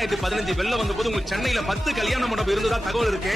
ரெண்டாயிரத்தி பதினஞ்சு வெள்ளம் வந்த போது உங்களுக்கு சென்னையில பத்து கல்யாண மண்டபம் இருந்ததா தகவல் இருக்கு?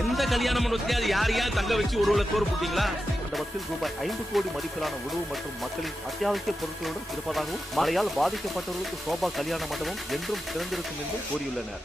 எந்த கல்யாண மண்டபத்தையாவது யார் யார் தங்க வச்சு ஒரு வேளை சோறு போட்டீங்களா மண்டபத்தில் ரூபாய் ஐந்து கோடி மதிப்பிலான உணவு மற்றும் மக்களின் அத்தியாவசிய பொருட்களுடன் இருப்பதாகவும் மழையால் பாதிக்கப்பட்டவர்களுக்கு சோபா கல்யாண மண்டபம் என்றும் திறந்திருக்கும் என்றும் கூறியுள்ளனர்.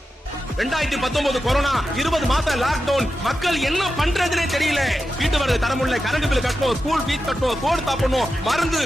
ரெண்டாயிரத்தி பத்தொன்பது கொரோனா இருபது மாசம் லாக்டவுன் மக்கள் என்ன பண்றதுனே தெரியல. வீட்டு வரது தரமுள்ள கரண்ட் பில் கட்டணும் ஸ்கூல் ஃபீஸ் கட்டணும் சோறு சாப்பிடணும் மருந்து.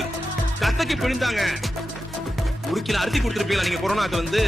கத்தைக்கு பிழிந்தாங்க ஒரு கிலோ அரிசி கொடுத்துருப்பீங்களா நீங்க கொரோனாக்கு வந்து?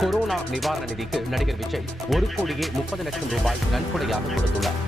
கொரோனா நிவாரண நிதிக்கு நடிகர் விஜய் ஒரு கோடியே முப்பது லட்சம் ரூபாய் நன்கொடையாக கொடுத்துள்ளார்.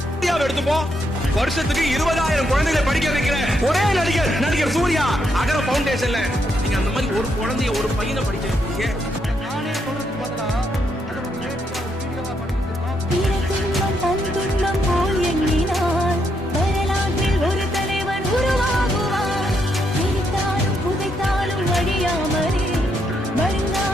எடுத்துப்போம் வருஷத்துக்கு இருபதாயிரம் குழந்தைகளை படிக்க வைக்கிற ஒரே நடிகர் நடிகர் சூர்யா. அகர பவுண்டேஷன்ல நீங்க அந்த மாதிரி ஒரு குழந்தைய ஒரு பையனை படிக்க வைக்கிறீங்க.